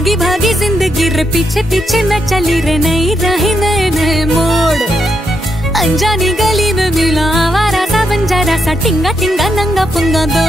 भागी भागी ज़िंदगी रे, पीछे पीछे मैं चली रे, नई रही नए नए मोड़। अनजानी गली में मिला आवारा सा बंजारा सा, टिंगा टिंगा नंगा पुंगा दो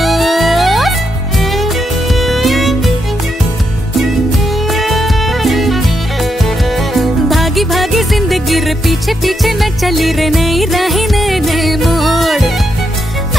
भागी भागी ज़िंदगी रे, पीछे पीछे मैं चली रे, नई रही नए नए मोड़।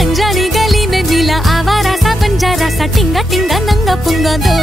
अनजानी गली में मिला आवारा सा बंजारा सा, टिंगा टिंगा नंगा पुंगा दो